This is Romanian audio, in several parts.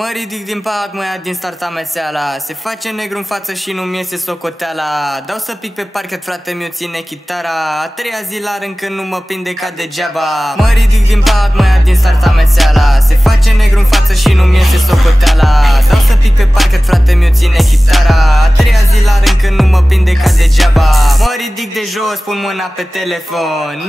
Mă ridic din pat, mă ia din start amețeala Se face negru în față și nu-mi iese socoteala. Dau să pic pe parchet, frate mi-o ține chitara. A treia zi la rând când nu mă prinde ca degeaba. Mă ridic din pat, mă ia din start amețeala Se face negru în față și nu-mi iese socoteala. Dau să pic pe parchet, frate mi-o ține chitara. A treia zi la rând când nu mă prinde ca degeaba. Mă ridic de jos, pun mâna pe telefon.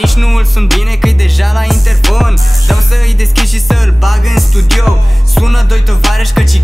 Nici nu îl sunt bine că-i deja la interfon. Dau să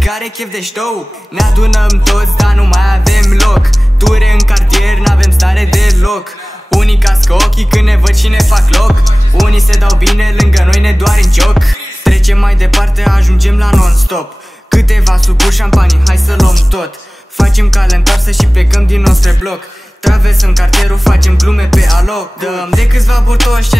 care chef de ștou Ne adunăm toți, dar nu mai avem loc. Ture în cartier, n-avem stare deloc. Unii cască ochii când ne văd și ne fac loc. Unii se dau bine, lângă noi ne doar în cioc Trecem mai departe, ajungem la non-stop. Câteva sucuri șampanii, hai să luăm tot. Facem cale întoarsă și plecăm din nostru bloc. Traversăm cartierul, facem glume pe aloc. Dăm de câțiva burtoși ce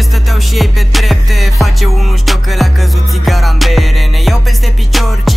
stăteau și ei pe trepte. Face unul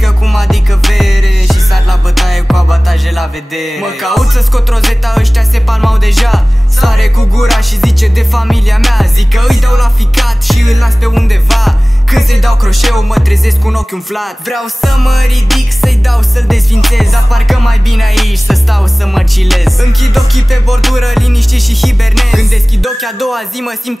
picior, cică cum adică vere Și sar la bătaie cu abataje la vedere Mă caut să scot rozeta, ăștia se palmau deja. Sare cu gura și zice de familia mea. Zic că îi dau la ficat și îl las pe undeva. Când să-i dau croșeu, mă trezesc cu un ochi umflat. Vreau să mă ridic, să-i dau, să-l desfințez. Dar parcă mai bine aici să stau, să mă cilez Închid ochii pe bordură, liniște și hibernez. Când deschid ochii a doua zi, mă simt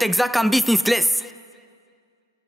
exact ca în business class